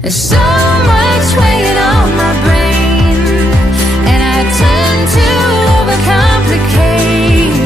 There's so much weighing on my brain, and I tend to overcomplicate.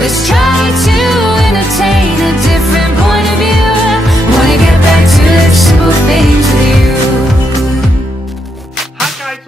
Let's try to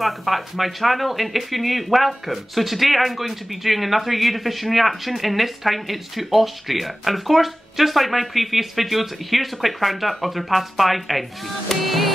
welcome back to my channel and if you're new, welcome. So today I'm going to be doing another Eurovision reaction and this time it's to Austria. And of course, just like my previous videos, here's a quick roundup of their past 5 entries.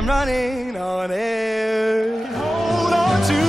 I'm running on air. Hold on to.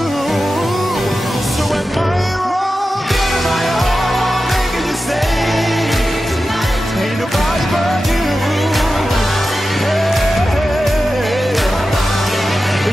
So am I wrong? Am I wrong? Making you say, ain't nobody but you.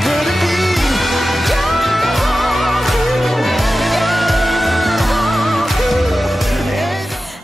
Would it be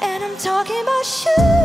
And I'm talking about you, you,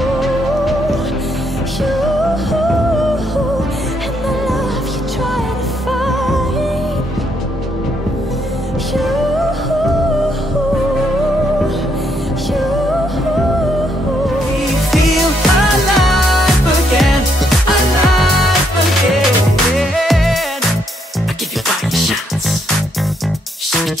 It's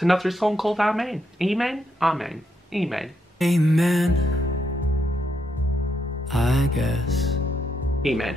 another song called Amen. Amen? Amen. Amen. Amen. I guess Amen.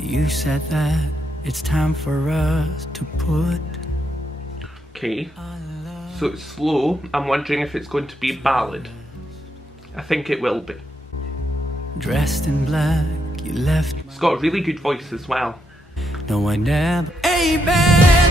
you said that it's time for us to put Okay. So it's slow. I'm wondering if it's going to be a ballad. I think it will be. dressed in black. You left. It's got a really good voice as well. No, I never. Amen.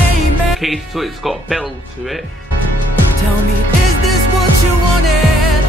Amen. Okay, so it's got build to it. Tell me, is this what you wanted?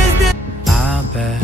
Is this? I bet.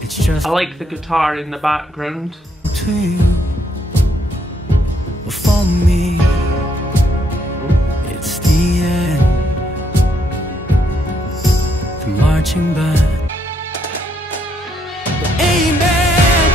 It's just I like the guitar in the background. to you. Marching band. Amen.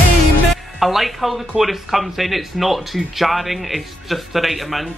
Amen. I like how the chorus comes in, it's not too jarring, it's just the right amount. Is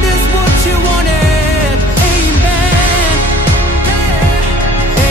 this what you wanted? Amen.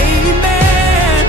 Amen.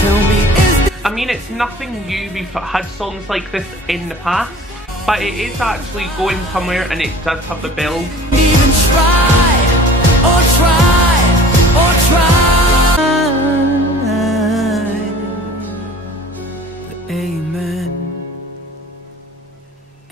Tell me, is this I mean, it's nothing new, we've had songs like this in the past, but it is actually going somewhere and it does have the build. Even try or try or try? Amen.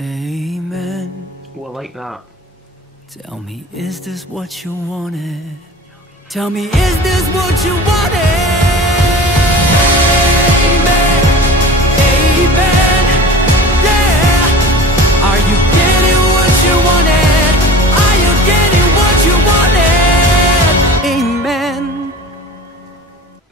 Amen. I like that. Tell me, is this what you wanted? Tell me, is this what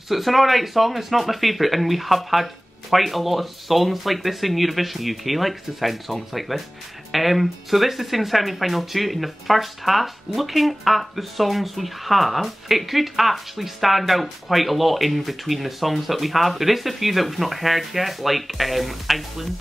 So it's an alright song, it's not my favourite, and we have had quite a lot of songs like this in Eurovision. UK likes to send songs like this. Um, so this is in semi-final two in the first half. Looking at the songs we have, it could actually stand out quite a lot in between the songs that we have. There is a few that we've not heard yet, like um, Iceland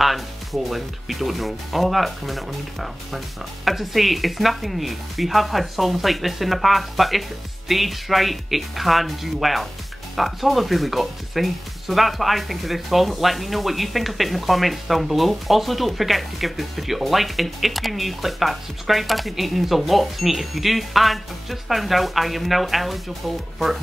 and Poland. We don't know. All that's coming out on 12. When's that? As I say, it's nothing new. We have had songs like this in the past, but if it's staged right, it can do well. That's all I've really got to say. So that's what I think of this song. Let me know what you think of it in the comments down below. Also don't forget to give this video a like and if you're new click that subscribe button. It means a lot to me if you do. And I've just found out I am now eligible for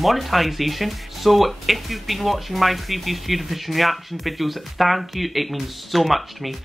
monetization. So if you've been watching my previous Eurovision reaction videos, thank you. It means so much to me.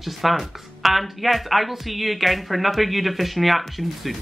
Just thanks. And yes, I will see you again for another Eurovision reaction soon.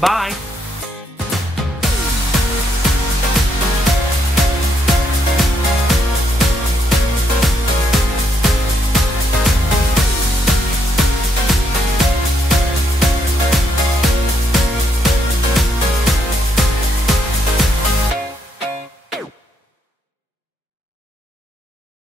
Bye!